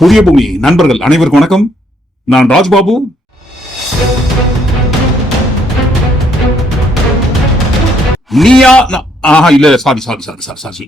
புதிய பூமி நண்பர்கள் அனைவருக்கும் வணக்கம். நான் ராஜ்பாபு. நீயா நா- ஆஹா இல்ல sorry sorry sorry sorry sorry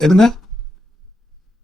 எதுங்க?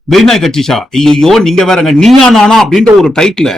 வெறிநாய் கட்சிஷா ஐயோ நீங்க வேறங்க நீயா நானா அப்படின்ற ஒரு டைட்டில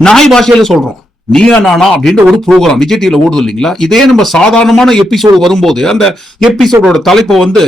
நாய் பாஷையில சொல்றோம். நீயா நானா அப்படின்ற ஒரு ப்ரோக்ராம் விஜய் டிவியில் ஓடுது இல்லைங்களா? இதே நம்ம சாதாரணமான எபிசோடு வரும்போது அந்த எபிசோடோட தலைப்பை வந்து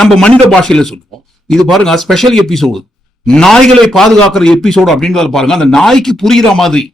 நம்ம மனித பாஷையில சொல்லுவோம். இது பாருங்க ஸ்பெஷல் எபிசோடு நாய்களை பாதுகாக்கிற எபிசோடு அப்படின்றத பாருங்க. அந்த நாய்க்கு புரியுற மாதிரி.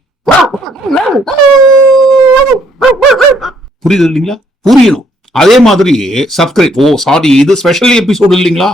புரியுது இல்லைங்களா? புரியணும். அதே மாதிரி சப்ஸ்கிரைப் ஓ சாரி இது ஸ்பெஷல் எபிசோடு இல்லைங்களா?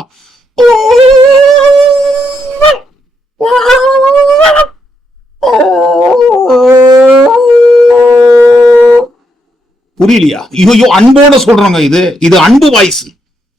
புரியலையா? ஐயோ அன்போட சொல்றாங்க இது. இது அன்பு வாய்ஸ்.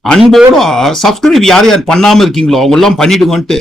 அன்போட சப்ஸ்கிரைப் யார் யார் பண்ணாம இருக்கீங்களோ அவங்க எல்லாம் பண்ணிடுங்கன்ட்டு.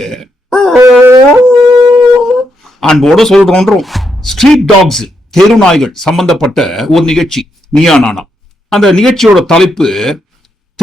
அன்போட சொல்றோன்றோம். ஸ்ட்ரீட் டாக்ஸ் தெரு நாய்கள் சம்பந்தப்பட்ட ஒரு நிகழ்ச்சி. நீயா நானா. அந்த நிகழ்ச்சியோட தலைப்பு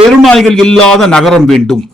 தெருநாய்கள் இல்லாத நகரம் வேண்டும்.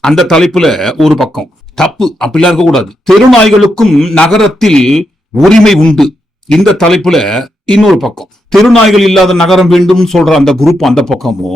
அந்த தலைப்புல ஒரு பக்கம் தப்பு அப்படிலாம் இருக்கக்கூடாது. தெருநாய்களுக்கும் நகரத்தில் உரிமை உண்டு. இந்த தலைப்புல இன்னொரு பக்கம் தெருநாய்கள் இல்லாத நகரம் வேண்டும் சொல்ற அந்த குரூப் அந்த பக்கமோ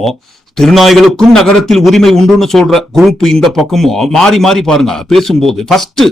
திருநாய்களுக்கும் நகரத்தில் உரிமை உண்டுன்னு சொல்ற குரூப் இந்த பக்கமோ மாறி மாறி பாருங்க. பேசும்போது ஃபர்ஸ்ட்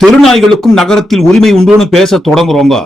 தெருநாய்களுக்கும் நகரத்தில் உரிமை உண்டுன்னு பேச தொடங்குறவங்க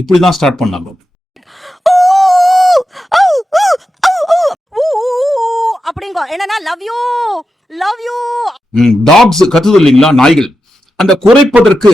இப்படிதான் ஸ்டார்ட் பண்ணாங்க. அப்படிங்கோ. என்னன்னா love you love you dogs கத்துது இல்லைங்களா நாய்கள். அந்த குறைப்பதற்கு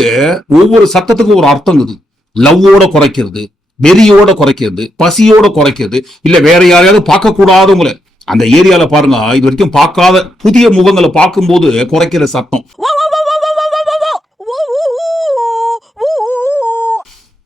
ஒவ்வொரு சத்தத்துக்கும் ஒரு அர்த்தம் இருக்குது. லவ்வோட குறைக்கிறது வெறியோட குறைக்கிறது பசியோட குறைக்கிறது இல்ல வேற யாரையாவது பார்க்கக்கூடாதவங்கள அந்த ஏரியால பாருங்க இது வரைக்கும் பார்க்காத புதிய முகங்களை பார்க்கும்போது குறைக்கிற சத்தம்.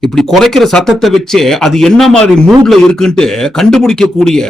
இப்படி குறைக்கிற சத்தத்தை வச்சு அது என்ன மாதிரி மூட்ல இருக்குன்ட்டு கண்டுபிடிக்கக்கூடிய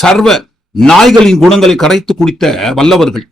சர்வ நாய்களின் குணங்களை கரைத்து குடித்த வல்லவர்கள்.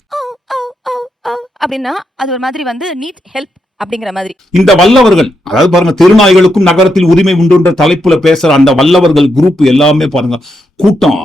அப்படின்னா அது ஒரு மாதிரி வந்து நீட் ஹெல்ப் அப்படிங்கிற மாதிரி. இந்த வல்லவர்கள் அதாவது பாருங்க திருநாய்களுக்கும் நகரத்தில் உரிமை உண்டுன்ற தலைப்புல பேசுற அந்த வல்லவர்கள் குரூப் எல்லாமே பாருங்க கூட்டம்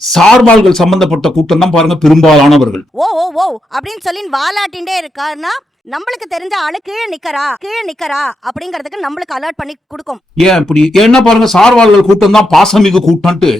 சார்பால்கள் சம்பந்தப்பட்ட கூட்டம் தான் பாருங்க பெரும்பாலானவர்கள். ஓ ஓ ஓ அப்படின்னு சொல்லி வாலாட்டின்டே இருக்காருன்னா நம்மளுக்கு தெரிஞ்ச ஆளு கீழே நிக்கறா கீழே நிக்கறா அப்படிங்கறதுக்கு நம்மளுக்கு அலர்ட் பண்ணி கொடுக்கும். ஏன் இப்படி? ஏன்னா பாருங்க சார்பால்கள் கூட்டம் தான் பாசமிகு கூட்டம்ட்டு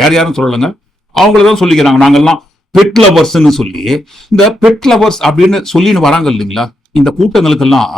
வேற யாரும் சொல்லலைங்க. அவங்கள தான் சொல்லிக்கிறாங்க நாங்கெல்லாம் பெட் லவர்ஸ்னு சொல்லி. இந்த பெட் லவர்ஸ் அப்படின்னு சொல்லின்னு வராங்க இல்லைங்களா? இந்த கூட்டங்களுக்கெல்லாம்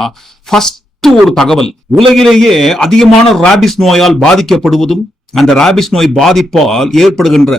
ஃபர்ஸ்ட் ஒரு தகவல். உலகிலேயே அதிகமான ராபிஸ் நோயால் பாதிக்கப்படுவதும் அந்த ராபிஸ் நோய் பாதிப்பால் ஏற்படுகின்ற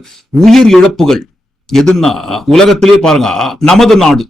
உயிர் இழப்புகள் எதுன்னா உலகத்திலே பாருங்க நமது நாடு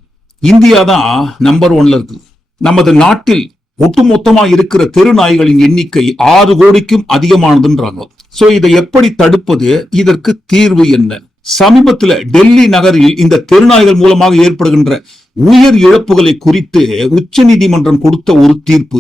இந்தியா தான் நம்பர் ஒன்ல இருக்கு. நமது நாட்டில் ஒட்டுமொத்தமா இருக்கிற தெரு நாய்களின் எண்ணிக்கை ஆறு கோடிக்கும் அதிகமானதுன்றாங்க. சோ இதை எப்படி தடுப்பது? இதற்கு தீர்வு என்ன? சமீபத்துல டெல்லி நகரில் இந்த தெருநாய்கள் மூலமாக ஏற்படுகின்ற உயிர் இழப்புகளை குறித்து உச்சநீதிமன்றம் கொடுத்த ஒரு தீர்ப்பு.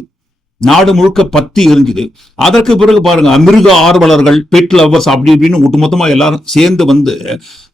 நாடு முழுக்க பத்தி எரிஞ்சுது. அதற்கு பிறகு பாருங்க அமிர்க ஆர்வலர்கள் பெட் லவர்ஸ் அப்படி இப்படின்னு ஒட்டுமொத்தமா எல்லாரும் சேர்ந்து வந்து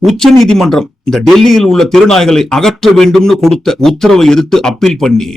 உச்சநீதிமன்றம் இந்த டெல்லியில் உள்ள திருநாய்களை அகற்ற வேண்டும்னு கொடுத்த உத்தரவை எதிர்த்து அப்பீல் பண்ணி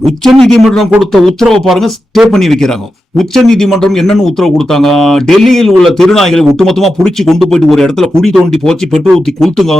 உச்சநீதிமன்றம் கொடுத்த உத்தரவை பாருங்க ஸ்டே பண்ணி வைக்கிறாங்க. உச்சநீதிமன்றம் என்னன்னு உத்தரவு கொடுத்தாங்க? டெல்லியில் உள்ள திருநாய்களை ஒட்டுமொத்தமா புடிச்சு கொண்டு போயிட்டு ஒரு இடத்துல குடி தோண்டி போச்சு பெட்ரோல் ஊத்தி கொளுத்துங்க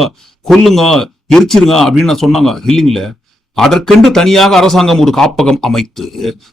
கொல்லுங்க எரிச்சிருங்க அப்படின்னு சொன்னாங்க. இல்லைங்களே? அதற்கென்று தனியாக அரசாங்கம் ஒரு காப்பகம் அமைத்து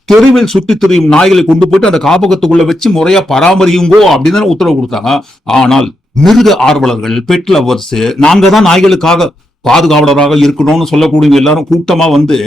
தெருவில் சுற்றித் திரியும் நாய்களை கொண்டு போயிட்டு அந்த காப்பகத்துக்குள்ள வச்சு முறையா பராமரியுங்கோ அப்படின்னு உத்தரவு கொடுத்தாங்க. ஆனால் மிருக ஆர்வலர்கள் பெட் லவர்ஸ் நாங்க தான் நாய்களுக்காக பாதுகாவலராக இருக்கணும்னு சொல்லக்கூடிய எல்லாரும் கூட்டமா வந்து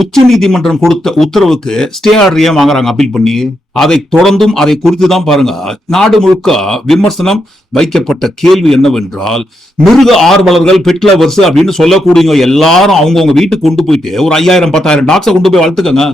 உச்ச நீதிமன்றம் கொடுத்த உத்தரவுக்கு ஸ்டே ஆர்டர் ஏன் வாங்குறாங்க? அப்பீல் பண்ணி. அதை தொடர்ந்தும் அதை குறித்து தான் பாருங்க. நாடு முழுக்க விமர்சனம் வைக்கப்பட்ட கேள்வி என்னவென்றால் மிருக ஆர்வலர்கள் பெட் லவர்ஸ் அப்படின்னு சொல்லக்கூடியவங்க எல்லாரும் அவங்கவுங்க வீட்டுக்கு கொண்டு போயிட்டு ஒரு ஐயாயிரம் பத்தாயிரம் டாக்ஸை கொண்டு போய் வளர்த்துக்கங்க.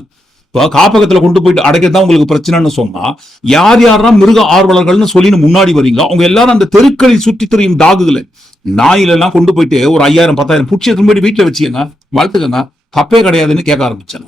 இப்போ காப்பகத்துல கொண்டு போயிட்டு அடைக்கதான் உங்களுக்கு பிரச்சனைன்னு சொன்னா யார் யாரெல்லாம் மிருக ஆர்வலர்கள்னு சொல்லின்னு முன்னாடி வரீங்களோ அவங்க எல்லாரும் அந்த தெருக்களில் சுற்றி திரியும் டாகுகளை நாயிலெல்லாம் கொண்டு போயிட்டு ஒரு ஐயாயிரம் பத்தாயிரம் புடிச்சு திரும்பி வீட்டில் வீட்டுல வச்சுக்கங்க வளர்த்துக்கங்க தப்பே கிடையாதுன்னு கேட்க ஆரம்பிச்சாங்க.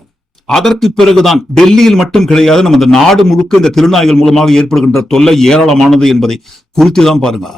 அதற்கு பிறகுதான் டெல்லியில் மட்டும் கிடையாது நம்ம இந்த நாடு முழுக்க இந்த திருநாய்கள் மூலமாக ஏற்படுகின்ற தொல்லை ஏராளமானது என்பதை குறித்து தான் பாருங்க.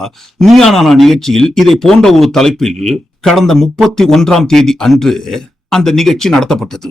நீயானா நிகழ்ச்சியில் இதை போன்ற ஒரு தலைப்பில் கடந்த முப்பத்தி ஒன்றாம் தேதி அன்று அந்த நிகழ்ச்சி நடத்தப்பட்டது.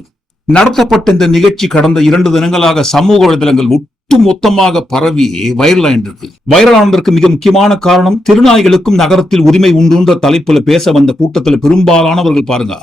நடத்தப்பட்ட இந்த நிகழ்ச்சி கடந்த இரண்டு தினங்களாக சமூக வலைதளங்கள் ஒட்டு மொத்தமாக பரவி வைரல் ஆயிருக்கு வைரல் ஆனதற்கு மிக முக்கியமான காரணம் திருநாய்களுக்கும் நகரத்தில் உரிமை உண்டுன்ற தலைப்புல பேச வந்த கூட்டத்தில் பெரும்பாலானவர்கள் பாருங்க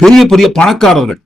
பெரிய பெரிய பணக்காரர்கள்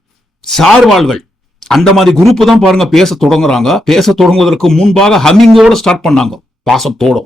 சார்வாள்கள் அந்த மாதிரி குரூப் தான் பாருங்க பேச தொடங்குறாங்க பேச தொடங்குவதற்கு முன்பாக ஹம்மிங்கோட ஸ்டார்ட் பண்ணாங்க பாசத்தோட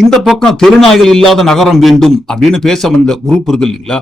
இந்த பக்கம் தெருநாய்கள் இல்லாத நகரம் வேண்டும் அப்படின்னு பேச வந்த குரூப் இருக்கு இல்லைங்களா?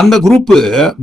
அந்த குரூப்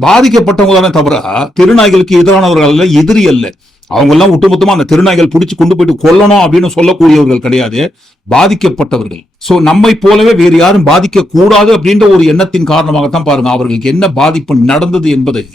பாதிக்கப்பட்டவங்க தானே தவிர தெருநாய்களுக்கு எதிரானவர்கள் அல்ல எதிரி அல்ல. அவங்க எல்லாம் ஒட்டுமொத்தமா அந்த திருநாய்கள் பிடிச்சு கொண்டு போயிட்டு கொல்லணும் அப்படின்னு சொல்லக்கூடியவர்கள் கிடையாது. பாதிக்கப்பட்டவர்கள். சோ நம்மை போலவே வேறு யாரும் பாதிக்க கூடாது அப்படின்ற ஒரு எண்ணத்தின் காரணமாகத்தான் பாருங்க. அவர்களுக்கு என்ன பாதிப்பு நடந்தது என்பதை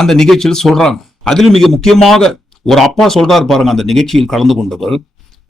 அந்த நிகழ்ச்சியில் சொல்றாங்க. அதிலும் மிக முக்கியமாக ஒரு அப்பா சொல்றாரு பாருங்க அந்த நிகழ்ச்சியில் கலந்து கொண்டவர்.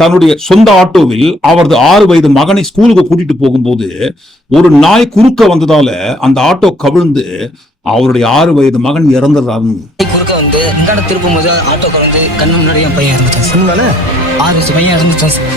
தன்னுடைய சொந்த ஆட்டோவில் அவரது ஆறு வயது மகனை ஸ்கூலுக்கு கூட்டிட்டு போகும்போது ஒரு நாய் குறுக்க வந்ததால அந்த ஆட்டோ கவிழ்ந்து அவருடைய ஆறு வயது மகன் இறந்துடுறாரு. குறுக்க வந்து இந்தாண்ட திருப்பும் போது ஆட்டோக்கார வந்து கண்ணு முன்னாடி என் பையன் இறந்துட்டான். சார் ஆறு வயசு பையன் இறந்துட்டான் சார்.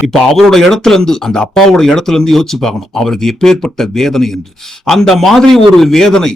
இப்ப அவரோட இடத்துல இருந்து அந்த அப்பாவோட இடத்துல இருந்து யோசிச்சு பார்க்கணும். அவருக்கு எப்பேற்பட்ட வேதனை என்று. அந்த மாதிரி ஒரு வேதனை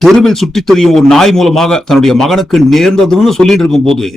தெருவில் சுற்றித் திரியும் ஒரு நாய் மூலமாக தன்னுடைய மகனுக்கு நேர்ந்ததுன்னு சொல்லிட்டு இருக்கும்போது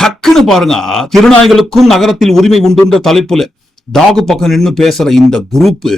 டக்குன்னு பாருங்க திருநாய்களுக்கும் நகரத்தில் உரிமை உண்டுன்ற தலைப்புல டாகு பக்கம் நின்று பேசுற இந்த குரூப்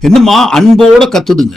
என்னம்மா அன்போட கத்துதுங்க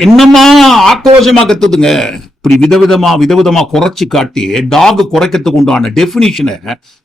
என்னம்மா ஆக்ரோஷமா கத்துதுங்க இப்படி விதவிதமா விதவிதமா குறைச்சு காட்டி டாக் குறைக்கிறதுக்கு உண்டான டெபினிஷனை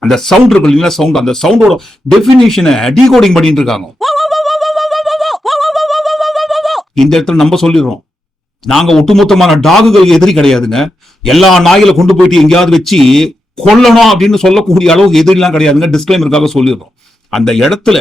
அந்த சவுண்ட் இருக்கு இல்லைங்களா சவுண்ட் அந்த சவுண்டோட டெபினிஷனை டீகோடிங் பண்ணிட்டு இருக்காங்க இந்த இடத்துல நம்ம சொல்லிடுறோம் நாங்க ஒட்டுமொத்தமான டாகுகள் எதிரி கிடையாதுங்க. எல்லா நாய்களை கொண்டு போயிட்டு எங்கேயாவது வச்சு கொல்லணும் அப்படின்னு சொல்லக்கூடிய அளவுக்கு எதிரிலாம் கிடையாதுங்க. டிஸ்கிளைமருக்காக சொல்லிடுறோம். அந்த இடத்துல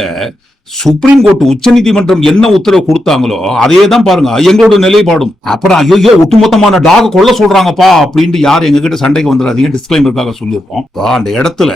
சுப்ரீம் கோர்ட் உச்சநீதிமன்றம் என்ன உத்தரவு கொடுத்தாங்களோ அதே தான் பாருங்க. எங்களோட நிலைப்பாடும். அப்புறம் ஐயோ ஒட்டுமொத்தமான டாக கொல்ல சொல்றாங்கப்பா அப்படின்ட்டு யார் எங்ககிட்ட சண்டைக்கு வந்துடாதீங்க. டிஸ்கிளைமருக்காக சொல்லியிருக்கோம் அந்த இடத்துல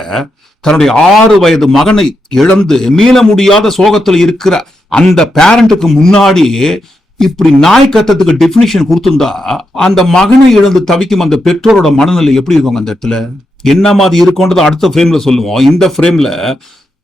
தன்னுடைய ஆறு வயது மகனை இழந்து மீள முடியாத சோகத்துல இருக்கிற அந்த பேரண்ட்டுக்கு முன்னாடி இப்படி நாய் கத்தத்துக்கு டெபினிஷன் கொடுத்திருந்தா அந்த மகனை இழந்து தவிக்கும் அந்த பெற்றோரோட மனநிலை எப்படி இருக்கும் அந்த இடத்துல? என்ன மாதிரி இருக்கும்ன்றத அடுத்த ஃப்ரேம்ல சொல்லுவோம். இந்த ஃப்ரேம்ல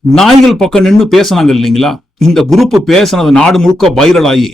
நாய்கள் பக்கம் நின்னு பேசுனாங்க இல்லைங்களா? இந்த குரூப் பேசுனது நாடு முழுக்க வைரல் ஆகி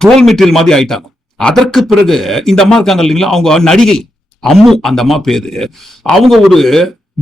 ட்ரோல் மெட்டீரியல் மாதிரி ஆயிட்டாங்க. அதற்கு பிறகு இந்த அம்மா இருக்காங்க இல்லைங்களா? அவங்க நடிகை அம்மு அந்த அம்மா பேரு. அவங்க ஒரு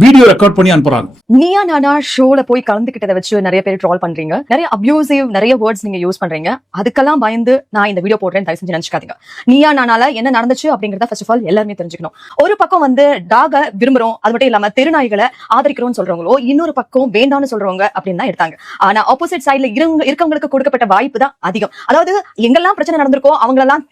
வீடியோ ரெக்கார்ட் பண்ணி அனுப்புறாங்க. நீயா நானா ஷோல போய் கலந்துகிட்டதை வச்சு நிறைய பேர் ட்ரால் பண்றீங்க. நிறைய அபியூசிவ் நிறைய வேர்ட்ஸ் நீங்க யூஸ் பண்றீங்க. அதுக்கெல்லாம் பயந்து நான் இந்த வீடியோ போடுறேன்னு தயவு செஞ்சு நினைச்சுக்காதீங்க. நீயா நானால என்ன நடந்துச்சு அப்படிங்கறத ஃபர்ஸ்ட் ஆஃப் ஆல் எல்லாருமே தெரிஞ்சுக்கணும். ஒரு பக்கம் வந்து டாக விரும்புறோம் அது மட்டும் இல்லாம தெருநாய்களை ஆதரிக்கிறோம்னு சொல்றவங்களோ இன்னொரு பக்கம் வேண்டாம்னு சொல்றவங்க அப்படின்னு தான் எடுத்தாங்க. ஆனா ஆப்போசிட் சைடுல இருங்க இருக்கவங்களுக்கு கொடுக்கப்பட்ட வாய்ப்பு தான் அதிகம். அதாவது எங்கெல்லாம் பிரச்சனை நடந்திருக்கோ அவங்களெல்லாம்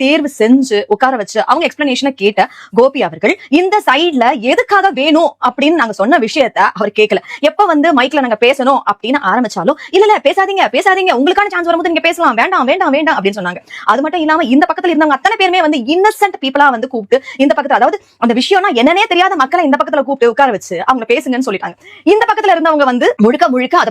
தேர்வு செஞ்சு உட்கார வச்சு அவங்க எக்ஸ்பிளனேஷனை கேட்ட கோபி அவர்கள் இந்த சைடுல எதுக்காக வேணும் அப்படின்னு நாங்க நாங்க சொன்ன விஷயத்த அவர் கேட்கல எப்ப வந்து மைக்ல நாங்க பேசணும் அப்படின்னு ஆரம்பிச்சாலும் இல்ல இல்ல பேசாதீங்க பேசாதீங்க. உங்களுக்கான சான்ஸ் வரும்போது நீங்க பேசலாம். வேண்டாம் வேண்டாம் வேண்டாம் அப்படின்னு சொன்னாங்க. அது மட்டும் இல்லாம இந்த பக்கத்துல இருந்தவங்க அத்தனை பேருமே வந்து இன்னசென்ட் பீப்புளா வந்து கூப்பிட்டு இந்த பக்கத்துல அதாவது அந்த விஷயம்னா என்னன்னே தெரியாத மக்களை இந்த பக்கத்துல கூப்பிட்டு உட்கார வச்சு அவங்க பேசுங்கன்னு சொல்லிட்டாங்க. இந்த பக்கத்துல இருந்தவங்க வந்து முழுக்க முழுக்க அதை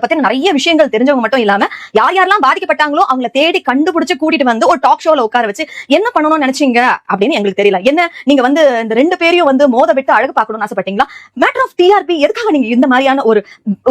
பத்தி நிறைய விஷயங்கள் தெரிஞ்சவங்க மட்டும் இல்லாம யார் யாரெல்லாம் பாதிக்கப்பட்டாங்களோ அவங்கள தேடி கண்டுபிடிச்சு கூட்டிட்டு வந்து ஒரு டாக் ஷோல உட்கார வச்சு என்ன பண்ணணும்னு நினைச்சீங்க? அப்படின்னு எங்களுக்கு தெரியல. என்ன நீங்க வந்து இந்த ரெண்டு பேரையும் வந்து மோத விட்டு அழகு பார்க்கணும்னு ஆசைப்பட்டீங்களா? மேட்டர் ஆஃப் டிஆர்பி எதுக்காக நீங்க இந்த மாதிரியான ஒரு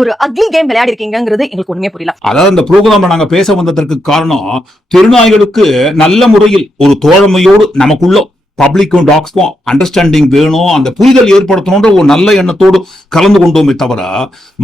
ஒரு அக்லி கேம் விளையாடி இருக்கீங்கிறது எங்களுக்கு ஒண்ணுமே புரியல. அதாவது இந்த ப்ரோக்ராம்ல நாங்க பேச வந்ததற்கு காரணம் திருநாய்களுக்கு நல்ல முறையில் ஒரு தோழமையோடு நமக்குள்ள பப்ளிக்கும் டாக்ஸ்க்கும் அண்டர்ஸ்டாண்டிங் வேணும் அந்த புரிதல் ஏற்படுத்தணுன்ற ஒரு நல்ல எண்ணத்தோடு கலந்து கொண்டோமே தவிர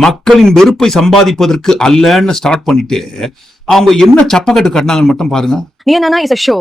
மக்களின் வெறுப்பை சம்பாதிப்பதற்கு அல்லன்னு ஸ்டார்ட் பண்ணிட்டு அவங்க என்ன சப்பக்கட்டு கட்டினாங்கன்னு மட்டும் பாருங்க. நீ என்னன்னா is show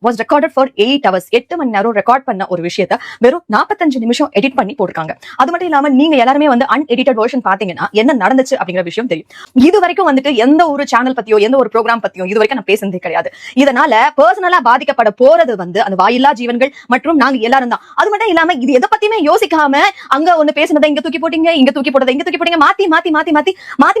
was recorded for eight hours எட்டு மணி நேரம் ரெக்கார்ட் பண்ண ஒரு விஷயத்த வெறும் நாற்பத்தஞ்சு நிமிஷம் எடிட் பண்ணி போட்டிருக்காங்க. அது மட்டும் இல்லாம நீங்க எல்லாருமே வந்து அன்எடிட்டட் வெர்ஷன் பாத்தீங்கன்னா என்ன நடந்துச்சு அப்படிங்கிற விஷயம் தெரியும். இது வரைக்கும் வந்துட்டு எந்த ஒரு சேனல் பத்தியோ எந்த ஒரு ப்ரோக்ராம் பத்தியோ இது வரைக்கும் நான் பேசுனதே கிடையாது. இதனால பர்சனலா பாதிக்கப்பட போறது வந்து அந்த வாயில்லா ஜீவன்கள் மற்றும் நாங்க எல்லாரும் தான். அது மட்டும் இல்லாம இது எதை பத்தியுமே யோசிக்காம அங்க ஒண்ணு பேசுனதை இங்க தூக்கி போட்டீங்க இங்க தூக்கி போட்டதை இங்க தூக்கி போட்டீங்க மாத்தி மாத்தி மாத்தி மாத்தி மாத்தி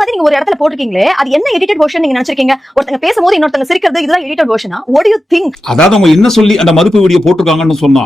மாத்தி நீங்க ஒரு இடத்துல போட்டிருக்கீங்களே அது என்ன எடிட்டட் வெர்ஷன் நீங்க நினைச்சிருக்கீங்க? ஒருத்தங்க பேசும்போது இன்னொருத்தங்க சிரிக்கிறது இதுதான் எடிட்டட் வெர்ஷனா what do அதாவது அவங்க என்ன சொல்லி அந்த மறுப்பு வீடியோ போட்டிருக்காங்கன்னு சொன்னா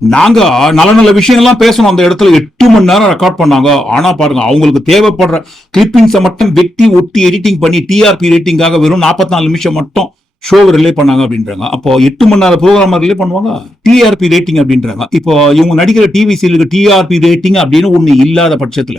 நாங்க நல்ல நல்ல விஷயங்கள்லாம் பேசணும். அந்த இடத்துல எட்டு மணி நேரம் ரெக்கார்ட் பண்ணாங்க. ஆனா பாருங்க அவங்களுக்கு தேவைப்படுற கிளிப்பிங்ஸை மட்டும் வெட்டி ஒட்டி எடிட்டிங் பண்ணி டிஆர்பி ரேட்டிங்காக வெறும் 44 நாலு நிமிஷம் மட்டும் ஷோ ரிலே பண்ணாங்க அப்படின்றாங்க. அப்போ எட்டு மணி நேரம் ப்ரோக்ராம் ரிலே பண்ணுவாங்க? டிஆர்பி ரேட்டிங் அப்படின்றாங்க. இப்போ இவங்க நடிக்கிற டிவி சீலுக்கு டிஆர்பி ரேட்டிங் அப்படின்னு ஒண்ணு இல்லாத பட்சத்துல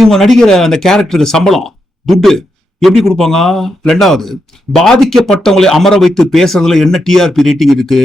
இவங்க நடிக்கிற அந்த கேரக்டருக்கு சம்பளம் துட்டு எப்படி கொடுப்பாங்க? ரெண்டாவது பாதிக்கப்பட்டவங்களை அமர வைத்து பேசுறதுல என்ன டிஆர்பி ரேட்டிங் இருக்கு?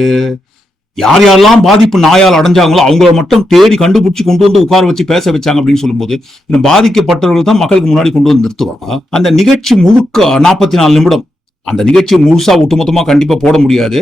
யார் யாரெல்லாம் பாதிப்பு நாயால் அடைஞ்சாங்களோ அவங்கள மட்டும் தேடி கண்டுபிடிச்சு கொண்டு வந்து உட்கார வச்சு பேச வச்சாங்க அப்படின்னு சொல்லும்போது இந்த பாதிக்கப்பட்டவர்கள் தான் மக்களுக்கு முன்னாடி கொண்டு வந்து நிறுத்துவாங்க. அந்த நிகழ்ச்சி முழுக்க நாற்பத்தி நாலு நிமிடம் அந்த நிகழ்ச்சி முழுசா ஒட்டுமொத்தமா கண்டிப்பா போட முடியாது.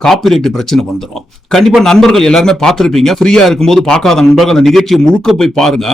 காப்பிரைட் பிரச்சனை வந்துடும் கண்டிப்பா நண்பர்கள் எல்லாருமே பார்த்திருப்பீங்க. ஃப்ரீயா இருக்கும்போது பார்க்காத நண்பர்கள் அந்த நிகழ்ச்சியை முழுக்க போய் பாருங்க.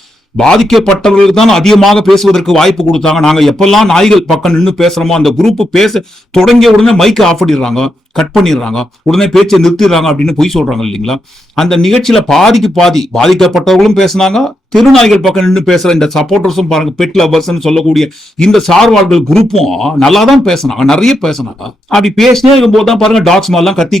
பாதிக்கப்பட்டவர்களுக்கு தான் அதிகமாக பேசுவதற்கு வாய்ப்பு கொடுத்தாங்க. நாங்க எப்பெல்லாம் நாய்கள் பக்கம் நின்று பேசுறோமோ அந்த குரூப் பேச தொடங்கிய உடனே மைக்கை ஆஃப் பண்ணிடுறாங்க கட் பண்ணிடுறாங்க. உடனே பேச்சை நிறுத்திடுறாங்க அப்படின்னு பொய் சொல்றாங்க இல்லைங்களா? அந்த நிகழ்ச்சியில பாதிக்கு பாதி பாதிக்கப்பட்டவர்களும் பேசுனாங்க திருநாய்கள் பக்கம் நின்று பேசுற இந்த சப்போர்டர்ஸும் பாருங்க பெட் லவர்ஸ் சொல்லக்கூடிய இந்த சார்வாள்கள் குரூப்பும் நல்லா தான் பேசினாங்க நிறைய பேசினாங்க. அப்படி பேசினே இருக்கும்போது தான் பாருங்க டாக்ஸ் மாதிரிலாம் கத்தி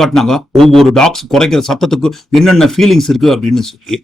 காட்டினாங்க. ஒவ்வொரு டாக்ஸ் குறைக்கிற சத்தத்துக்கு என்னென்ன ஃபீலிங்ஸ் இருக்கு அப்படின்னு சொல்லி.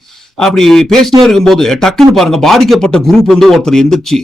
அப்படி பேசினே இருக்கும்போது டக்குன்னு பாருங்க பாதிக்கப்பட்ட குரூப் வந்து ஒருத்தர் எந்திரிச்சு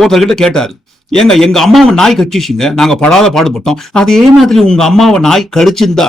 ஒருத்தர்கிட்ட கேட்டாரு. ஏங்க எங்க அம்மாவை நாய் கடிச்சிச்சுங்க. நாங்க படாத பாடுபட்டோம். அதே மாதிரி உங்க அம்மாவை நாய் கடிச்சிருந்தா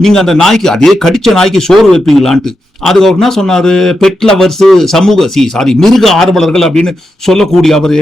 நீங்க அந்த நாய்க்கு அதே கடிச்ச நாய்க்கு சோறு வைப்பீங்களான்ட்டு. அதுக்கு அவர் என்ன சொன்னாரு? பெட் லவர்ஸ் சமூக சி சாரி மிருக ஆர்வலர்கள் அப்படின்னு சொல்லக்கூடிய அவரு.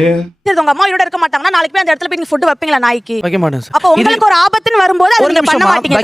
உங்க அம்மா உயிரோட இருக்க மாட்டாங்கன்னா நாளைக்கு போய் அந்த இடத்துல போய் நீங்க ஃபுட் வைப்பீங்களா நாய்க்கு? வைக்க மாட்டேன் சார் அப்ப உங்களுக்கு ஒரு ஆபத்துன்னு வரும்போது அது ஒரு நீங்க பண்ண மாட்டீங்க.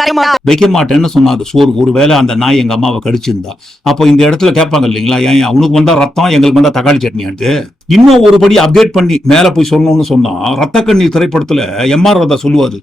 வைக்க மாட்டேன்னு சொன்னாரு சோறு. ஒருவேளை அந்த நாய் எங்க அம்மாவை கடிச்சிருந்தா. அப்போ இந்த இடத்துல கேட்பாங்க இல்லைங்களா ஏன் அவனுக்கு வந்தா ரத்தம் எங்களுக்கு வந்தா தக்காளி சட்னியான்ட்டு? இன்னும் ஒரு படி அப்டேட் பண்ணி மேல போய் சொல்லணும்னு சொன்னா ரத்த கண்ணீர் திரைப்படத்துல எம் ஆர் ராதா சொல்லுவாரு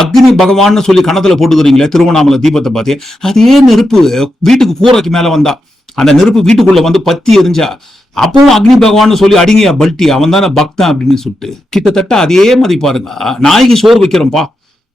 அக்னி பகவான்னு சொல்லி கணத்துல போட்டுக்கிறீங்களே திருவண்ணாமலை தீபத்தை பார்த்து. அதே நெருப்பு வீட்டுக்கு கூரைக்கு மேல வந்தா. அந்த நெருப்பு வீட்டுக்குள்ள வந்து பத்தி எரிஞ்சா. அப்பவும் அக்னி பகவான்னு சொல்லி அடிங்கியா பல்ட்டி அவன் தானே பக்தன் அப்படின்னு சொல்லிட்டு. கிட்டத்தட்ட அதே மாதிரி பாருங்க. நாய்க்கு சோறு வைக்கிறோம்ப்பா.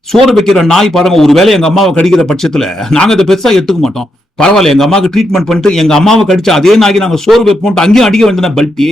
சோறு வைக்கிற நாய் பாருங்க ஒருவேளை எங்க அம்மாவை கடிக்கிற பட்சத்துல நாங்க இதை பெருசா எடுத்துக்க மாட்டோம். பரவாயில்ல எங்க அம்மாவுக்கு ட்ரீட்மெண்ட் பண்ணிட்டு எங்க அம்மாவை கடிச்ச அதே நாய்க்கு நாங்க சோறு வைப்போம் அங்கேயும் அடிக்க வேண்டியது பல்ட்டி.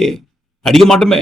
அடிக்க மாட்டோமே.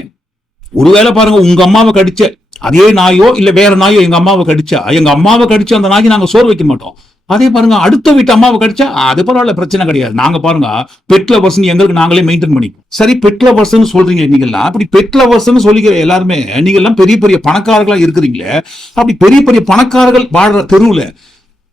ஒருவேளை பாருங்க உங்க அம்மாவை கடிச்ச அதே நாயோ இல்ல வேற நாயோ எங்க அம்மாவை கடிச்சா? எங்க அம்மாவை கடிச்ச அந்த நாய்க்கு நாங்க சோறு வைக்க மாட்டோம். அதே பாருங்க அடுத்த வீட்டு அம்மாவை கடிச்சா அது பரவாயில்ல பிரச்சனை கிடையாது. நாங்க பாருங்க பெட் லவர்ஸ் எங்களுக்கு நாங்களே மெயின்டைன் பண்ணிப்போம். சரி பெட் லவர்ஸ் சொல்றீங்க நீங்கெல்லாம் அப்படி பெட் லவர்ஸ் சொல்லிக்கிற எல்லாருமே நீங்க எல்லாம் பெரிய பெரிய பணக்காரர்களா இருக்கிறீங்களே அப்படி பெரிய பெரிய பணக்காரர்கள் வாழ்ற தெருவுல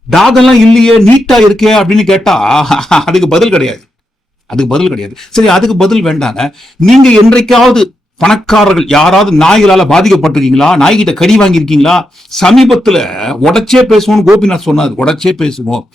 டாக் எல்லாம் இல்லையே நீட்டா இருக்கே அப்படின்னு கேட்டா அதுக்கு பதில் கிடையாது. அதுக்கு பதில் கிடையாது. சரி அதுக்கு பதில் வேண்டாங்க. நீங்க என்றைக்காவது பணக்காரர்கள் யாராவது நாய்களால பாதிக்கப்பட்டிருக்கீங்களா? நாய்கிட்ட கடி வாங்கியிருக்கீங்களா? சமீபத்துல உடச்சே பேசுவோம்னு கோபிநாத் சொன்னார். உடச்சே பேசுவோம்.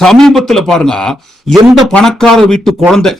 சமீபத்துல பாருங்க எந்த பணக்கார வீட்டு குழந்தை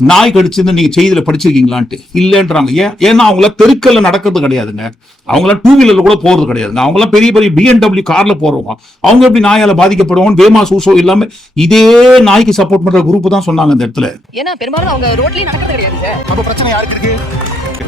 நாய் கடிச்சிருந்து நீங்க செய்தியில படிச்சிருக்கீங்களான்ட்டு. இல்லைன்றாங்க. ஏன்? ஏன்னா அவங்கள தெருக்கல்ல நடக்கிறது கிடையாதுங்க. அவங்களாம் டூ வீலர்ல கூட போறது கிடையாதுங்க. அவங்களாம் பெரிய பெரிய பிஎன்டபிள்யூ கார்ல போறவங்க. அவங்க எப்படி நாயால பாதிக்கப்படுவாங்க வேமா சூசோ இல்லாம இதே நாய்க்கு சப்போர்ட் பண்ற குரூப் தான் சொன்னாங்க இந்த இடத்துல. ஏன்னா பெரும்பாலும் அவங்க ரோட்லயே நடக்கிறது கிடையாது அப்ப பிரச்சனை யாருக்கு இருக்கு?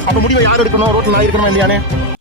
அப்ப முடிவை யார் எடுக்கணும்? ரோட்ல நான் இருக்கணும் இல்லையானே?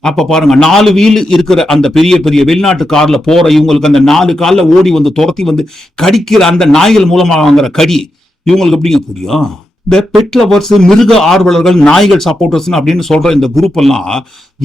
அப்ப பாருங்க நாலு வீல் இருக்கிற அந்த பெரிய பெரிய வெளிநாட்டு கார்ல போற இவங்களுக்கு அந்த நாலு கால்ல ஓடி வந்து துரத்தி வந்து கடிக்கிற அந்த நாய்கள் மூலமா வாங்குற கடி இவங்களுக்கு எப்படிங்க புரியும்? இந்த பெட் லவர்ஸ் மிருக ஆர்வலர்கள் நாய்கள் சப்போர்ட்டர்ஸ் அப்படின்னு சொல்ற இந்த குரூப் எல்லாம்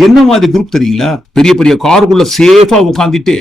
என்ன மாதிரி குரூப் தெரியுங்களா? பெரிய பெரிய காருக்குள்ள சேஃபா உட்காந்துட்டு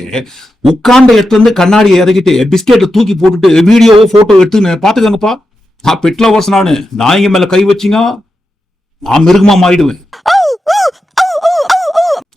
உட்கார்ந்த இடத்துல இருந்து கண்ணாடி இறக்கிட்டு பிஸ்கெட்டை தூக்கி போட்டுட்டு வீடியோவோ போட்டோ எடுத்து பாத்துக்கங்கப்பா நான் பெட் லவர்ஸ் நானு. நாய்ங்க மேல கை வச்சிங்க. நான் மிருகமா மாறிடுவேன்.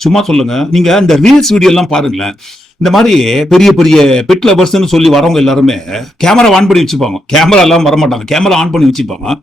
சும்மா சொல்லுங்க. நீங்க இந்த ரீல்ஸ் வீடியோ எல்லாம் பாருங்களேன். இந்த மாதிரி பெரிய பெரிய பெட் லவர்ஸ்னு சொல்லி வரவங்க எல்லாருமே கேமரா ஆன் பண்ணி வச்சுப்பாங்க. கேமரா எல்லாம் வர மாட்டாங்க கேமரா ஆன் பண்ணி வச்சுப்பாங்க.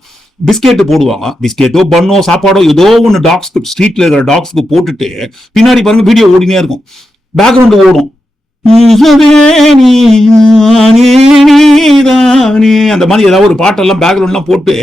பிஸ்கெட் போடுவாங்க. பிஸ்கெட்டோ பன்னோ சாப்பாடோ ஏதோ ஒன்று டாக்ஸ்க்கு ஸ்ட்ரீட்ல இருக்கிற டாக்ஸ்க்கு போட்டுட்டு பின்னாடி பாருங்க வீடியோ ஓடினே இருக்கும். பேக்ரவுண்ட் ஓடும். அந்த மாதிரி ஏதாவது ஒரு பாட்டெல்லாம் பேக்ரவுண்ட்லாம் போட்டு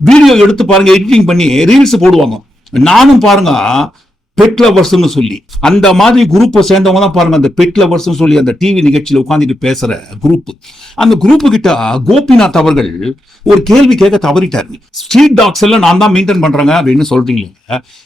வீடியோ எடுத்து பாருங்க எடிட்டிங் பண்ணி ரீல்ஸ் போடுவாங்க. நானும் பாருங்க பெட் லவர்ஸ்னு சொல்லி. அந்த மாதிரி குரூப்பை சேர்ந்தவங்க தான் பாருங்க அந்த பெட் லவர்ஸ்னு சொல்லி அந்த டிவி நிகழ்ச்சியில் உட்காந்துட்டு பேசுற குரூப் அந்த குரூப் கிட்ட கோபிநாத் அவர்கள் ஒரு கேள்வி கேட்க தவறிட்டாரு. ஸ்ட்ரீட் டாக்ஸ் எல்லாம் நான் தான் மெயின்டைன் பண்றேங்க அப்படின்னு சொல்றீங்க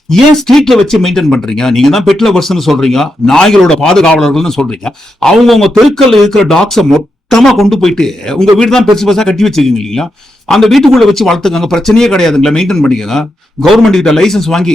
ஏன் ஸ்ட்ரீட்ல வச்சு மெயின்டைன் பண்றீங்க? நீங்க தான் பெட் லவர்ஸ்னு சொல்றீங்க. நாய்களோட பாதுகாவலர்கள்னு சொல்றீங்க. அவங்கவுங்க தெருக்கல்ல இருக்கிற டாக்ஸை மொத்தமா கொண்டு போயிட்டு உங்க வீடு தான் பெருசு பெருசா கட்டி வச்சிருக்கீங்க இல்லையா அந்த வீட்டுக்குள்ள வச்சு வளர்த்துக்கங்க. பிரச்சனையே கிடையாதுங்களா மெயின்டைன் பண்ணிக்கங்க. கவர்மெண்ட் கிட்ட லைசன்ஸ் வாங்கி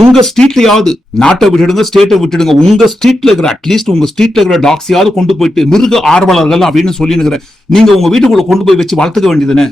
உங்க ஸ்ட்ரீட்லயாவது நாட்டை விட்டுடுங்க ஸ்டேட்டை விட்டுடுங்க உங்க ஸ்ட்ரீட்ல இருக்கிற அட்லீஸ்ட் உங்க ஸ்ட்ரீட்ல இருக்கிற டாக்ஸையாவது கொண்டு போயிட்டு மிருக ஆர்வலர்கள் அப்படின்னு சொல்லினுக்கிறேன் நீங்க உங்க வீட்டுக்குள்ள கொண்டு போய் வச்சு வளர்த்துக்க வேண்டியதுன்னு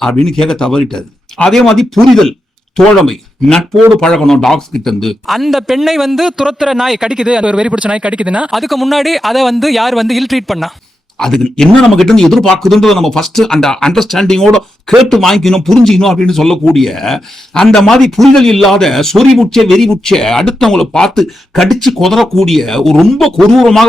அப்படின்னு கேட்க தவறிட்டாரு. அதே மாதிரி புரிதல் தோழமை நட்போடு பழகணும் டாக்ஸ் கிட்ட இருந்து அந்த பெண்ணை வந்து துரத்துற நாய் கடிக்குது அது ஒரு வெறி பிடிச்ச நாய் கடிக்குதுன்னா அதுக்கு முன்னாடி அதை வந்து யார் வந்து இல் ட்ரீட் பண்ணா? அதுக்கு என்ன நம்ம கிட்ட இருந்து எதிர்பார்க்குதுன்றத நம்ம ஃபர்ஸ்ட் அந்த அண்டர்ஸ்டாண்டிங்கோட கேட்டு வாங்கிக்கணும் புரிஞ்சுக்கணும் அப்படின்னு சொல்லக்கூடிய அந்த மாதிரி புரிதல் இல்லாத சொறி முச்ச வெறி முச்ச அடுத்தவங்களை பார்த்து கடிச்சு குதறக்கூடிய ஒரு ரொம்ப கொரூரமாக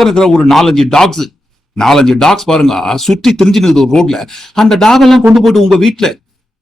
இருக்கிற ஒரு நாலஞ்சு டாக்ஸ் நாலஞ்சு டாக்ஸ் பாருங்க சுற்றி திரிஞ்சுனுது ஒரு ரோட்ல அந்த டாக் எல்லாம் கொண்டு போயிட்டு உங்க வீட்டுல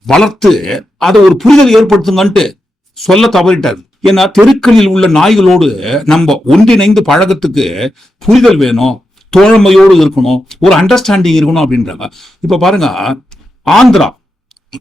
வளர்த்து அதை ஒரு புரிதல் ஏற்படுத்துங்கன்ட்டு சொல்ல தவறிட்டார். ஏன்னா தெருக்களில் உள்ள நாய்களோடு நம்ம ஒன்றிணைந்து பழகத்துக்கு புரிதல் வேணும். தோழமையோடு இருக்கணும் ஒரு அண்டர்ஸ்டாண்டிங் இருக்கணும் அப்படின்றாங்க இப்ப பாருங்க ஆந்திரா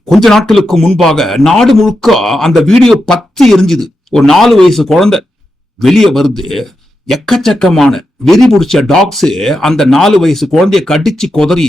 கொஞ்ச நாட்களுக்கு முன்பாக நாடு முழுக்க அந்த வீடியோ பத்து எரிஞ்சுது. ஒரு நாலு வயசு குழந்தை வெளியே வருது எக்கச்சக்கமான வெறி பிடிச்ச டாக்ஸ் அந்த நாலு வயசு குழந்தைய கடிச்சு குதறி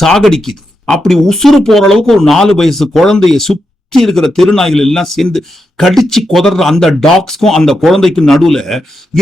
சாகடிக்குது. அப்படி உசுறு போற அளவுக்கு ஒரு நாலு வயசு குழந்தைய சுற்றி இருக்கிற திருநாய்கள் எல்லாம் சேர்ந்து கடிச்சு கொதர்ற அந்த டாக்ஸ்க்கும் அந்த குழந்தைக்கும் நடுவுல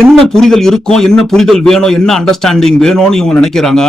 என்ன புரிதல் இருக்கும் என்ன புரிதல் வேணும் என்ன அண்டர்ஸ்டாண்டிங் வேணும்னு இவங்க நினைக்கிறாங்க?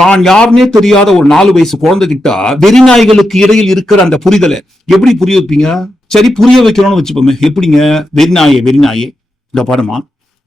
தான் யாருன்னே தெரியாத ஒரு நாலு வயசு குழந்தைகிட்டா வெறிநாய்களுக்கு இடையில் இருக்கிற அந்த புரிதலை எப்படி புரிய வைப்பீங்க? சரி புரிய வைக்கணும்னு வச்சுப்போமே. எப்படிங்க? வெறிநாயே வெறிநாயே இந்த பாருமா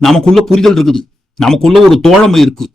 நமக்குள்ள புரிதல் இருக்குது. நமக்குள்ள ஒரு தோழமை இருக்கு.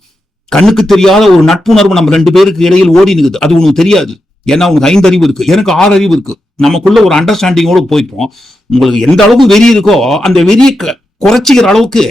கண்ணுக்கு தெரியாத ஒரு நட்புணர்வு நம்ம ரெண்டு பேருக்கு இடையில் ஓடி நிற்குது அது உனக்கு தெரியாது. ஏன்னா உனக்கு ஐந்து அறிவு இருக்கு. எனக்கு ஆறு அறிவு இருக்கு. நமக்குள்ள ஒரு அண்டர்ஸ்டாண்டிங்கோட போய்ப்போம். உங்களுக்கு எந்த அளவுக்கு வெறி இருக்கோ அந்த வெறியை க- குறைச்சிக்கிற அளவுக்கு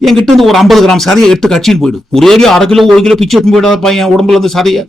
என்கிட்ட இருந்து ஒரு ஐம்பது கிராம் சதையை எடுத்து கட்சின்னு போயிடும் ஒரே அரை கிலோ ஒரு கிலோ பிச்சு எடுத்துன்னு போயிடாத பையன் உடம்புல இருந்து சதையை.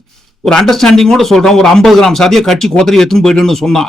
ஒரு அண்டர்ஸ்டாண்டிங்கோட சொல்றோம் ஒரு ஐம்பது கிராம் சதையை கட்சி கோத்தரி எடுத்துன்னு போயிடுன்னு சொன்னா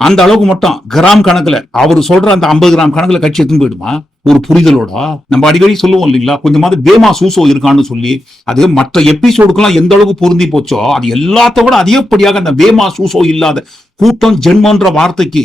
அந்த அளவுக்கு மட்டும் கிராம் கணக்கில் அவர் சொல்ற அந்த ஐம்பது கிராம் கணக்கில் கட்சி எடுத்துன்னு போயிடுமா? ஒரு புரிதலோட நம்ம அடிக்கடி சொல்லுவோம் இல்லைங்களா? கொஞ்சமாவது பேமா சூசோ இருக்கான்னு சொல்லி அது மற்ற எபிசோடுக்கெல்லாம் எந்த அளவுக்கு பொருந்தி போச்சோ அது எல்லாத்த விட அதிகப்படியாக அந்த வேமா சூசோ இல்லாத கூட்டம் ஜென்மன்ற வார்த்தைக்கு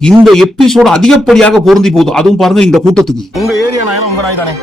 இந்த எபிசோடு அதிகப்படியாக பொருந்தி போகுது. அதுவும் பாருங்க இந்த கூட்டத்துக்கு. உங்க ஏரியா நாயம் உங்க நாய் தானே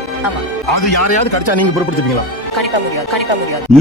அது யாரையாவது கடிச்சா நீங்க பொறுப்படுத்திப்பீங்களா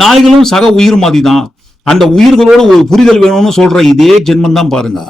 நாய்களும் சக உயிர் மாதிரி தான் அந்த உயிர்களோட ஒரு புரிதல் வேணும்னு சொல்ற இதே ஜென்மம் தான் பாருங்க.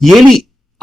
எலி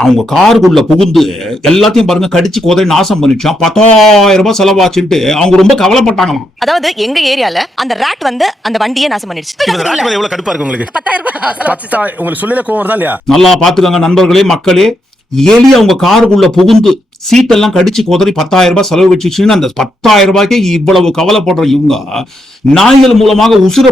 அவங்க காருக்குள்ள புகுந்து எல்லாத்தையும் பாருங்க கடிச்சு கோதை நாசம் பண்ணிச்சான் பத்தாயிரம் ரூபாய் செலவாச்சுன்ட்டு அவங்க ரொம்ப கவலைப்பட்டாங்களாம். அதாவது எங்க ஏரியால அந்த ராட் வந்து அந்த வண்டியை நாசம் பண்ணிடுச்சு. எவ்வளவு கடுப்பா இருக்கு உங்களுக்கு? பத்தாயிரம் ரூபாய் உங்களுக்கு சொல்லல கோவம் வருதா இல்லையா? நல்லா பாத்துக்கோங்க நண்பர்களே மக்களே. எலி அவங்க காருக்குள்ள புகுந்து சீட்டெல்லாம் கடிச்சு குதறி பத்தாயிரம் ரூபாய் செலவு வச்சுச்சுன்னு அந்த பத்தாயிரம் ரூபாய்க்கே இவ்வளவு கவலைப்படுற இவங்க நாய்கள் மூலமாக உசுர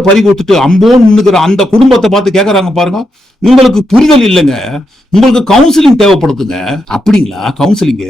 பறி கொடுத்துட்டு அம்போன்னு நின்னுக்கிற அந்த குடும்பத்தை பார்த்து கேக்குறாங்க பாருங்க. உங்களுக்கு புரிதல் இல்லைங்க. உங்களுக்கு கவுன்சிலிங் தேவைப்படுதுங்க. அப்படிங்களா? கவுன்சிலிங்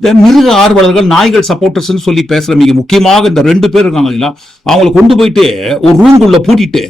இந்த மிருக ஆர்வலர்கள் நாய்கள் சப்போர்ட்டர்ஸ் சொல்லி பேசுற மிக முக்கியமாக இந்த ரெண்டு பேர் இருக்காங்க இல்லைங்களா? அவங்களை கொண்டு போயிட்டு ஒரு ரூம்குள்ள பூட்டிட்டு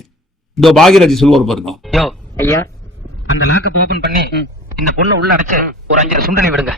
இந்த பாகியராஜ் சொல்லுவார் பாருங்க. யோ. ஐயா. அந்த லாக்கப் ஓபன் பண்ணி இந்த பொண்ணை உள்ள அடைச்சு ஒரு அஞ்சரை சுண்டலி விடுங்க.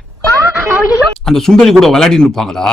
அந்த சுண்டலி கூட விளையாடின்னு இருப்பாங்களா?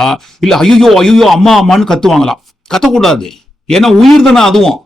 இல்ல ஐயோ ஐயோ அம்மா அம்மான்னு கத்துவாங்களா? கத்தக்கூடாது. ஏன்னா உயிர் தானே அதுவும்.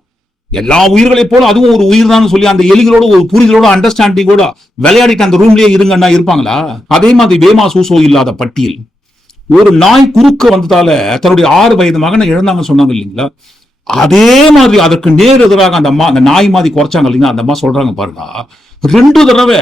எல்லா உயிர்களைப் போல அதுவும் ஒரு உயிர் தான் சொல்லி அந்த எலிகளோட ஒரு புரிதலோட அண்டர்ஸ்டாண்டிங்கோட விளையாடிட்டு அந்த ரூம்லயே இருங்கன்னா இருப்பாங்களா? அதே மாதிரி வேமா சூசோ இல்லாத பட்டியல். ஒரு நாய் குறுக்க வந்ததால தன்னுடைய ஆறு வயது மகனை இழந்தாங்க சொன்னாங்க இல்லைங்களா? அதே மாதிரி அதற்கு நேர் எதிராக அந்த அம்மா அந்த நாய் மாதிரி குறைச்சாங்க இல்லைங்களா அந்த அம்மா சொல்றாங்க பாருங்க. ரெண்டு தடவை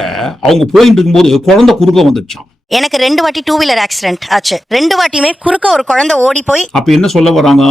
அவங்க போயிட்டு இருக்கும்போது குழந்தை குறுக்க வந்துடுச்சான் எனக்கு ரெண்டு வாட்டி டூ வீலர் ஆக்சிடென்ட் ஆச்சு. ரெண்டு வாட்டியுமே குறுக்க ஒரு குழந்தை ஓடி போய் அப்ப என்ன சொல்ல வராங்க?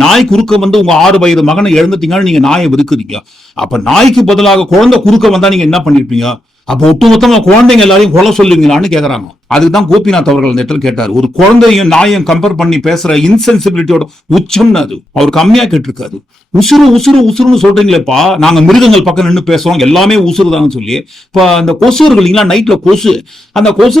நாய் குறுக்க வந்து உங்க ஆறு வயது மகனை இழந்துட்டீங்கன்னு நீங்க நாயை வெறுக்குறீங்க. அப்ப நாய்க்கு பதிலாக குழந்தை குறுக்க வந்தா நீங்க என்ன பண்ணிருப்பீங்க? அப்போ ஒட்டுமொத்தமா குழந்தைங்க எல்லாரையும் கொலை சொல்லுவீங்களான்னு அதுக்கு தான் கோபிநாத் அவர்கள் அந்த இடத்துல கேட்டார். ஒரு குழந்தையும் நாயும் கம்பேர் பண்ணி பேசுற இன்சென்சிபிலிட்டியோட உச்சம்னு அது. அவர் கம்மியா கேட்டிருக்காரு. உசுறு உசுறு உசுறுன்னு சொல்றீங்களேப்பா. நாங்க மிருகங்கள் பக்கம் நின்று பேசுறோம். எல்லாமே உசுறு சொல்லி. இப்ப அந்த கொசு இருக்கு இல்லைங்களா? நைட்ல கொசு. அந்த கொசு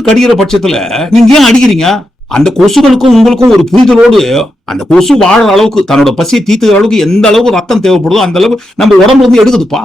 கடிக்கிற பட்சத்துல நீங்க ஏன் அடிக்கிறீங்க? அந்த கொசுகளுக்கும் உங்களுக்கும் ஒரு புரிதலோடு அந்த கொசு வாழற அளவுக்கு தன்னோட பசியை தீத்துக்கிற அளவுக்கு எந்த அளவுக்கு ரத்தம் தேவைப்படுதோ அந்த அளவுக்கு நம்ம உடம்புல இருந்து எடுக்குதுப்பா.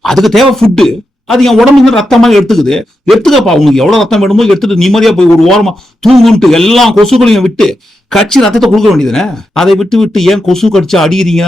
அதுக்கு தேவை ஃபுட்டு அது என் உடம்புங்க ரத்தமாக ரத்தமா எடுத்துக்குது. எடுத்துக்கப்பா உனக்கு எவ்வளவு ரத்தம் வேணுமோ எடுத்துட்டு நிம்மதியா போய் ஒரு ஓரமா தூங்குன்ட்டு எல்லா கொசுக்களையும் விட்டு கட்சி ரத்தத்தை கொடுக்க வேண்டியதுனே அதை விட்டு விட்டு ஏன் கொசு கடிச்சு அடிக்கிறீங்க?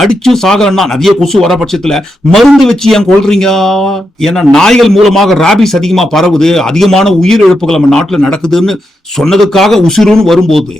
அடிச்சும் சாகலன்னா நிறைய கொசு வர பட்சத்துல மருந்து வச்சு ஏன் கொள்றீங்க ஏன்னா நாய்கள் மூலமாக ராபிஸ் அதிகமா பரவுது. அதிகமான உயிரிழப்புகள் நம்ம நாட்டுல நடக்குதுன்னு சொன்னதுக்காக உசுருன்னு வரும்போது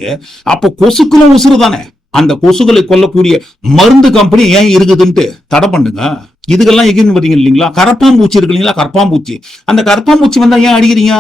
அப்ப கொசுக்களும் உசுறு தானே? அந்த கொசுகளை கொல்லக்கூடிய மருந்து கம்பெனி ஏன் இருக்குதுன்ட்டு தடை பண்ணுங்க. இதுக்கெல்லாம் எகின்னு வரீங்க இல்லைங்களா? கரப்பாம்பூச்சி இருக்கு இல்லைங்களா? கரப்பாம்பூச்சி அந்த கரப்பாம்பூச்சி வந்தா ஏன் அடிக்கிறீங்க?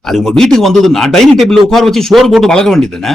அது உங்க வீட்டுக்கு வந்ததுன்னா டைனிங் டேபிள் உட்கார வச்சு சோறு போட்டு வளர்க்க வேண்டியதுதானே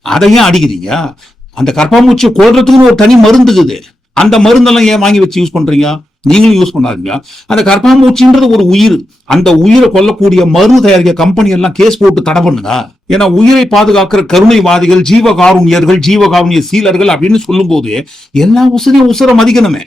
அதை ஏன் அடிக்கிறீங்க? அந்த கரப்பாம்பூச்சியை கொள்றதுக்குன்னு ஒரு தனி மருந்துக்குது அந்த மருந்தெல்லாம் ஏன் வாங்கி வச்சு யூஸ் பண்றீங்க? நீங்களும் யூஸ் பண்ணாதீங்க. அந்த கர்ப்பாம்பூச்சின்றது ஒரு உயிர். அந்த உயிரை கொல்லக்கூடிய மரு தயாரிக்க கம்பெனி எல்லாம் கேஸ் போட்டு தடை பண்ணுங்க. ஏன்னா உயிரை பாதுகாக்கிற கருணைவாதிகள் ஜீவகாருண்யர்கள் ஜீவகாருண்ய சீலர்கள் அப்படின்னு சொல்லும் போது எல்லா உசுரையும் உசுரை மதிக்கணுமே.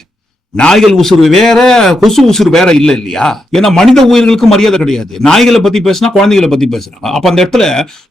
நாய்கள் உசுறு வேற கொசு உசுறு வேற இல்ல இல்லையா? ஏன்னா மனித உயிர்களுக்கு மரியாதை கிடையாது. நாய்களை பத்தி பேசினா குழந்தைகளை பத்தி பேசுறாங்க. அப்ப அந்த இடத்துல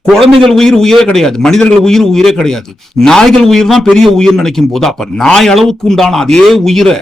குழந்தைகள் உயிர் உயிரே கிடையாது. மனிதர்கள் உயிர் உயிரே கிடையாது. நாய்கள் உயிர் தான் பெரிய உயிர் நினைக்கும் போது அப்ப நாய் அளவுக்கு உண்டான அதே உயிரை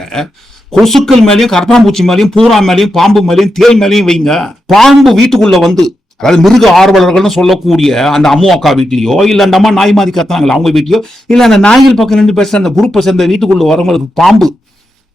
கொசுக்கள் மேலேயும் கரப்பாம்பூச்சி மேலேயும் பூரா மேலேயும் பாம்பு மேலேயும் தேல் மேலேயும் வைங்க. பாம்பு வீட்டுக்குள்ள வந்து அதாவது மிருக ஆர்வலர்கள்னு சொல்லக்கூடிய அந்த அம்மு அக்கா வீட்லயோ இல்ல அந்த அம்மா நாய் மாதிரி கத்துனாங்களா அவங்க வீட்லயோ இல்ல அந்த நாய்கள் பக்கம் நின்று பேசுற அந்த குரூப்பை சேர்ந்த வீட்டுக்குள்ள வரவங்களுக்கு பாம்பு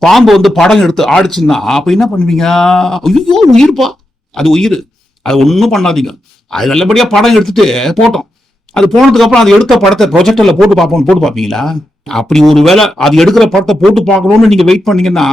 பாம்பு வந்து படம் எடுத்து ஆடிச்சுன்னா அப்ப என்ன பண்ணுவீங்க? ஐயோ உயிர்ப்பா. அது உயிர். அது ஒன்றும் பண்ணாதீங்க. அது நல்லபடியா படம் எடுத்துட்டு போட்டோம். அது போனதுக்கு அப்புறம் அது எடுத்த படத்தை ப்ரொஜெக்டர்ல போட்டு பார்ப்போம் போட்டு பார்ப்பீங்களா? அப்படி ஒரு வேளை அது எடுக்கிற படத்தை போட்டு பார்க்கணும்னு நீங்க வெயிட் பண்ணீங்கன்னா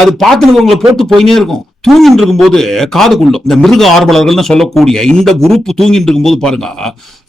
அது பார்த்துட்டு உங்களை போட்டு போயினே இருக்கும். தூங்கிட்டு இருக்கும்போது காதுக்குள்ள இந்த மிருக ஆர்வலர்கள்னு சொல்லக்கூடிய இந்த குரூப் தூங்கிட்டு இருக்கும்போது பாருங்க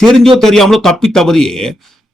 தெரிஞ்சோ தெரியாமலோ தப்பி தவறி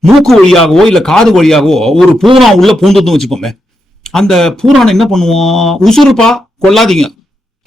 மூக்கு வழியாகவோ இல்ல காது வழியாகவோ ஒரு பூனா உள்ள பூந்துன்னு வச்சுக்கோமே. அந்த பூரானை என்ன பண்ணுவோம் உசுறுப்பா கொல்லாதீங்க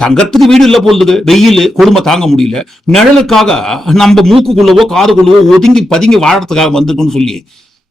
தங்கத்துக்கு வீடு இல்ல போகுது வெயில் கொடுமை தாங்க முடியல. நிழலுக்காக நம்ம மூக்குக்குள்ளவோ காதுக்குள்ளவோ ஒதுங்கி பதுங்கி வாழறதுக்காக வந்திருக்குன்னு சொல்லி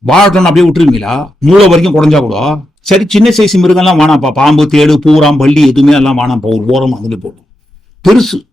வாழட்டோன்னு அப்படியே விட்டுருவீங்களா? மூளை வரைக்கும் குறைஞ்சா கூட. சரி சின்ன சைஸ் மிருகம்லாம் வேணாம்ப்பா பாம்பு தேடு பூராம் பள்ளி எதுவுமே எல்லாம் வேணாம்ப்பா ஒரு ஓரம் அதுல போடும். பெருசு.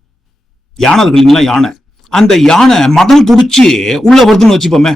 யானை இருக்கு இல்லைங்களா? யானை. அந்த யானை மதம் பிடிச்சி உள்ள வருதுன்னு வச்சுப்போமே.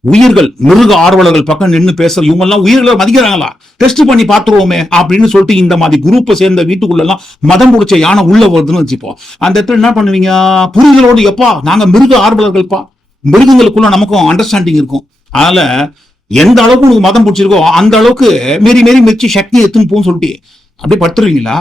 உயிர்கள் மிருக ஆர்வலர்கள் பக்கம் நின்னு பேசுற இவங்க எல்லாம் உயிர்களை மதிக்கிறாங்களா? டெஸ்ட் பண்ணி பார்த்துருவோமே அப்படின்னு சொல்லிட்டு இந்த மாதிரி குரூப்பை சேர்ந்த வீட்டுக்குள்ள எல்லாம் மதம் பிடிச்ச யானை உள்ள வருதுன்னு வச்சுப்போம். அந்த இடத்துல என்ன பண்ணுவீங்க? புரிதலோடு எப்பா நாங்க மிருக ஆர்வலர்கள்ப்பா. மிருகங்களுக்குள்ள நமக்கும் அண்டர்ஸ்டாண்டிங் இருக்கும். அதனால எந்த அளவுக்கு உங்களுக்கு மதம் பிடிச்சிருக்கோ அந்த அளவுக்கு மீறி மீறி மிர்ச்சி சக்தி எத்துன்னு போன்னு சொல்லிட்டு. அப்படியே படுத்துருவீங்களா?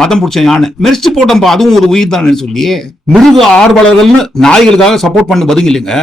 மதம் பிடிச்ச யானை மெரிச்சு போட்டோம்ப்பா அதுவும் ஒரு உயிர் தானே சொல்லி மிருக ஆர்வலர்கள்னு நாய்களுக்காக சப்போர்ட் பண்ண பதுங்க இல்லைங்க.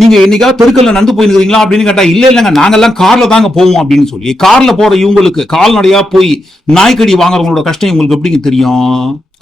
நீங்க என்னைக்காவது தெருக்கல்ல நடந்து போயிருக்கிறீங்களா அப்படின்னு கேட்டா இல்ல இல்லைங்க நாங்கெல்லாம் கார்ல தாங்க போவோம் அப்படின்னு சொல்லி கார்ல போற இவங்களுக்கு கால்நடையா போய் நாய்க்கடி வாங்குறவங்களோட கஷ்டம் உங்களுக்கு எப்படிங்க தெரியும்?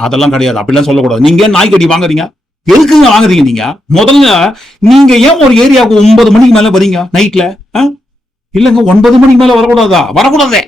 அதெல்லாம் கிடையாது. அப்படிலாம் சொல்லக்கூடாது. நீங்க ஏன் நாய்க்கடி வாங்குறீங்க? எதுக்குங்க வாங்குறீங்க நீங்க? முதல்ல நீங்க ஏன் ஒரு ஏரியாவுக்கு ஒன்பது மணிக்கு மேல வரீங்க? நைட்ல இல்லைங்க ஒன்பது மணிக்கு மேல வரக்கூடாதா? வரக்கூடாதே.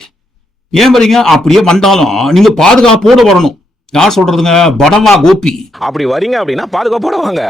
ஏன் வரீங்க? அப்படியே வந்தாலும் நீங்க பாதுகாப்போட வரணும். யார் சொல்றதுங்க? படவா கோபி. அப்படி வரீங்க அப்படின்னா பாதுகாப்போட வாங்க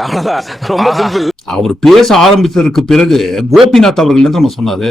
ரொம்ப சிம்பிள் அவர் பேச ஆரம்பித்ததற்கு பிறகு கோபிநாத் அவர்கள் நம்ம சொன்னாரு?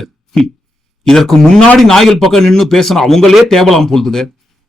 இதற்கு முன்னாடி நாய்கள் பக்கம் நின்னு பேசின அவங்களே தேவலாம் போகுது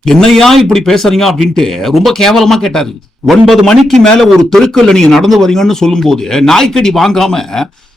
என்னையா இப்படி பேசுறீங்க அப்படின்ட்டு ரொம்ப கேவலமா கேட்டாரு. ஒன்பது மணிக்கு மேல ஒரு தெருக்கல்ல நீங்க நடந்து வரீங்கன்னு சொல்லும்போது நாய்க்கடி வாங்காம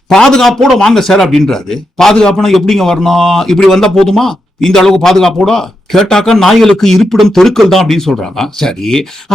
பாதுகாப்போட வாங்க சார் அப்படின்றாரு. பாதுகாப்புனா எப்படிங்க வரணும்? இப்படி வந்தா போதுமா? இந்த அளவுக்கு பாதுகாப்போட கேட்டாக்கா நாய்களுக்கு இருப்பிடம் தெருக்கள் தான் அப்படின்னு சொல்றாங்க. சரி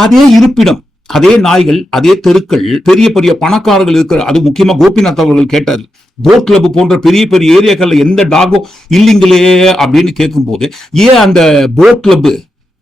அதே இருப்பிடம் அதே நாய்கள் அதே தெருக்கள் பெரிய பெரிய பணக்காரர்கள் இருக்கிற அது முக்கியமா கோபிநாத் அவர்கள் கேட்டார். போட் கிளப் போன்ற பெரிய பெரிய ஏரியாக்கள்ல எந்த டாகும் இல்லைங்களே அப்படின்னு கேட்கும்போது ஏன் அந்த போட் கிளப்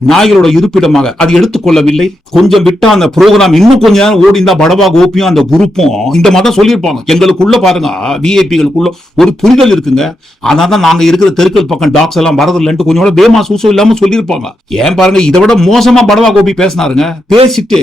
நாய்களோட இருப்பிடமாக அது எடுத்துக்கொள்ளவில்லை கொஞ்சம் விட்டா அந்த ப்ரோக்ராம் இன்னும் கொஞ்ச நேரம் ஓடிந்தா படவா கோபியும் அந்த குரூப்பும் இந்த மாதிரி தான் சொல்லியிருப்பாங்க. எங்களுக்குள்ள பாருங்க விஐபிகளுக்குள்ள ஒரு புரிதல் இருக்குங்க. ஆனா தான் நாங்க இருக்கிற தெருக்கள் பக்கம் டாக்ஸ் எல்லாம் வரதில்லைன்ட்டு கொஞ்சம் பேமா சூசம் இல்லாம சொல்லியிருப்பாங்க. ஏன் பாருங்க இதை விட மோசமா படவா கோபி பேசினாருங்க. பேசிட்டு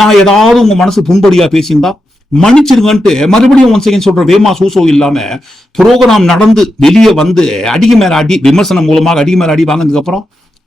நான் ஏதாவது உங்க மனசு புண்படியா பேசியிருந்தா மன்னிச்சிருங்கன்ட்டு மறுபடியும் ஒன் செகண்ட் சொல்ற வேமா சூசோ இல்லாம ப்ரோக்ராம் நடந்து வெளியே வந்து அடிக்கு மேல அடி விமர்சனம் மூலமாக அடி மேல அடி வாங்கினதுக்கு அப்புறம்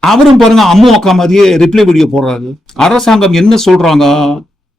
அவரும் பாருங்க அம்மு அக்கா மாதிரியே ரிப்ளை வீடியோ போடுறாரு. அரசாங்கம் என்ன சொல்றாங்க?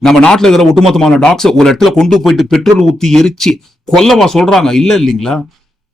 நம்ம நாட்டில் இருக்கிற ஒட்டுமொத்தமான டாக்ஸ் ஒரு இடத்துல கொண்டு போயிட்டு பெட்ரோல் ஊற்றி எரிச்சு கொல்லவா சொல்றாங்க? இல்ல இல்லைங்களா?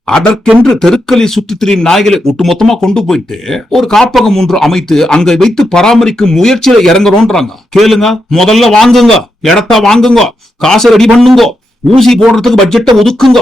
அதற்கென்று தெருக்களை சுற்றி திரியும் நாய்களை ஒட்டுமொத்தமா கொண்டு போயிட்டு ஒரு காப்பகம் ஒன்று அமைத்து அங்க வைத்து பராமரிக்கும் முயற்சியில இறங்குறோன்றாங்க. கேளுங்க முதல்ல வாங்குங்க இடத்த வாங்குங்க காசு ரெடி பண்ணுங்க ஊசி போடுறதுக்கு பட்ஜெட்டை ஒதுக்குங்க.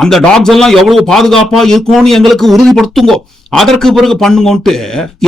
அந்த டாக்ஸ் எல்லாம் எவ்வளவு பாதுகாப்பா இருக்கும்னு எங்களுக்கு உறுதிப்படுத்துங்க. அதற்கு பிறகு பண்ணுங்கன்ட்டு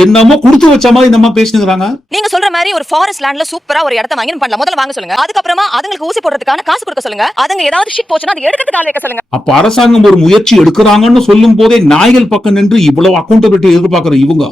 என்னமோ கொடுத்து வச்ச மாதிரி இந்த மாதிரி பேசினுங்கிறாங்க நீங்க சொல்ற மாதிரி ஒரு ஃபாரஸ்ட் லேண்ட்ல சூப்பரா ஒரு இடத்த வாங்கி பண்ணலாம். முதல்ல வாங்க சொல்லுங்க. அதுக்கப்புறமா அதுங்களுக்கு ஊசி போடுறதுக்கான காசு கொடுக்க சொல்லுங்க. அதுங்க ஏதாவது ஷிட் போச்சுன்னா அது எடுக்கிறதுக்கு ஆள் வைக்க சொல்லுங்க. அப்ப அரசாங்கம் ஒரு முயற்சி எடுக்கிறாங்கன்னு சொல்லும் போதே நாய்கள் பக்கம் நின்று இவ்வளவு அக்கௌண்டபிலிட்டி எதிர்பார்க்கிற இவங்க.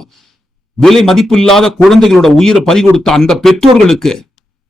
விலை மதிப்பில்லாத குழந்தைகளோட உயிரை பறி கொடுத்த அந்த பெற்றோர்களுக்கு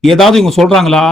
ஏதாவது இவங்க சொல்றாங்களா?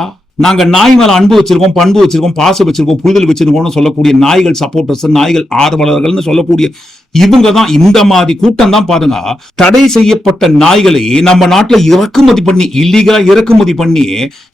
நாங்க நாய் மேல அன்பு வச்சிருக்கோம் பண்பு வச்சிருக்கோம் பாசம் வச்சிருக்கோம் புரிதல் வச்சிருக்கோம்னு சொல்லக்கூடிய நாய்கள் சப்போர்டர்ஸ் நாய்கள் ஆர்வலர்கள்னு சொல்லக்கூடிய இவங்க தான் இந்த மாதிரி கூட்டம் தான் பாருங்க. தடை செய்யப்பட்ட நாய்களை நம்ம நாட்டுல இறக்குமதி பண்ணி இல்லீகலா இறக்குமதி பண்ணி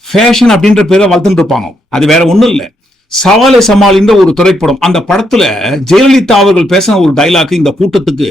ஃபேஷன் அப்படின்ற பேரை வளர்த்துட்டு இருப்பாங்க. அது வேற ஒண்ணும் இல்லை. சவாலே சமாளின்ற ஒரு திரைப்படம். அந்த படத்துல ஜெயலலிதா அவர்கள் பேசின ஒரு டைலாக் இந்த கூட்டத்துக்கு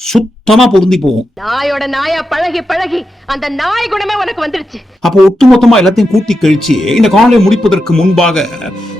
சுத்தமா பொருந்தி போகும். நாயோட நாயா பழகி பழகி அந்த நாய் குணமே உனக்கு வந்துடுச்சு அப்போ ஒட்டுமொத்தமா எல்லாத்தையும் கூட்டி கழிச்சு இந்த காணொலியை முடிப்பதற்கு முன்பாக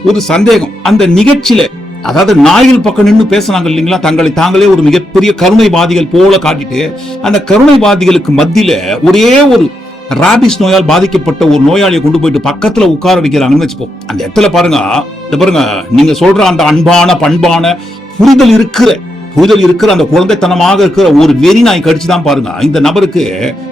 ஒரு சந்தேகம். அந்த நிகழ்ச்சியில அதாவது நாயில் பக்கம் நின்று பேசுனாங்க இல்லைங்களா தங்களை தாங்களே ஒரு மிகப்பெரிய கருணைவாதிகள் போல காட்டிட்டு அந்த கருணைவாதிகளுக்கு மத்தியில ஒரே ஒரு ராபிஸ் நோயால் பாதிக்கப்பட்ட ஒரு நோயாளியை கொண்டு போயிட்டு பக்கத்துல உட்கார வைக்கிறாங்கன்னு வச்சுப்போம் அந்த இடத்துல பாருங்க இந்த பாருங்க நீங்க சொல்ற அந்த அன்பான பண்பான புரிதல் இருக்கிற புரிதல் இருக்கிற அந்த குழந்தைத்தனமாக இருக்கிற ஒரு வெறி நாய் கடிச்சுதான் பாருங்க. இந்த நபருக்கு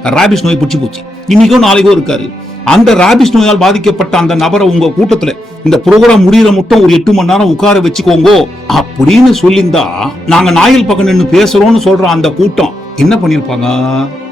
ராபிஸ் நோய் பிடிச்சி போச்சு. இன்னைக்கும் நாளைக்கோ இருக்காரு. அந்த ராபிஸ் நோயால் பாதிக்கப்பட்ட அந்த நபரை உங்க கூட்டத்துல இந்த ப்ரோக்ராம் முடியற மட்டும் ஒரு எட்டு மணி நேரம் உட்கார வச்சுக்கோங்க அப்படின்னு சொல்லியிருந்தா நாங்க நாயில் பக்கம் நின்று பேசுறோம்னு சொல்ற அந்த கூட்டம் என்ன பண்ணியிருப்பாங்க?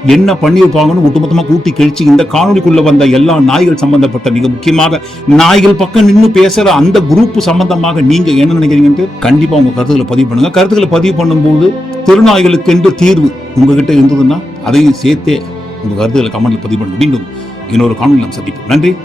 என்ன பண்ணியிருப்பாங்கன்னு ஒட்டுமொத்தமா கூட்டி கழிச்சு இந்த காணொலிக்குள்ள வந்த எல்லா நாய்கள் சம்பந்தப்பட்ட மிக முக்கியமாக நாய்கள் பக்கம் நின்று பேசுற அந்த குரூப் சம்பந்தமாக நீங்க என்ன நினைக்கிறீங்கன்ட்டு கண்டிப்பா உங்க கருத்துக்களை பதிவு பண்ணுங்க. கருத்துக்களை பதிவு பண்ணும்போது திருநாய்களுக்கு என்று தீர்வு உங்ககிட்ட இருந்ததுன்னா அதையும் சேர்த்தே உங்க கருத்துக்களை கமெண்ட்ல பதிவு பண்ணுங்க. மீண்டும் இன்னொரு காணொலி நாம் சந்திப்போம். நன்றி.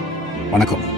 வணக்கம்.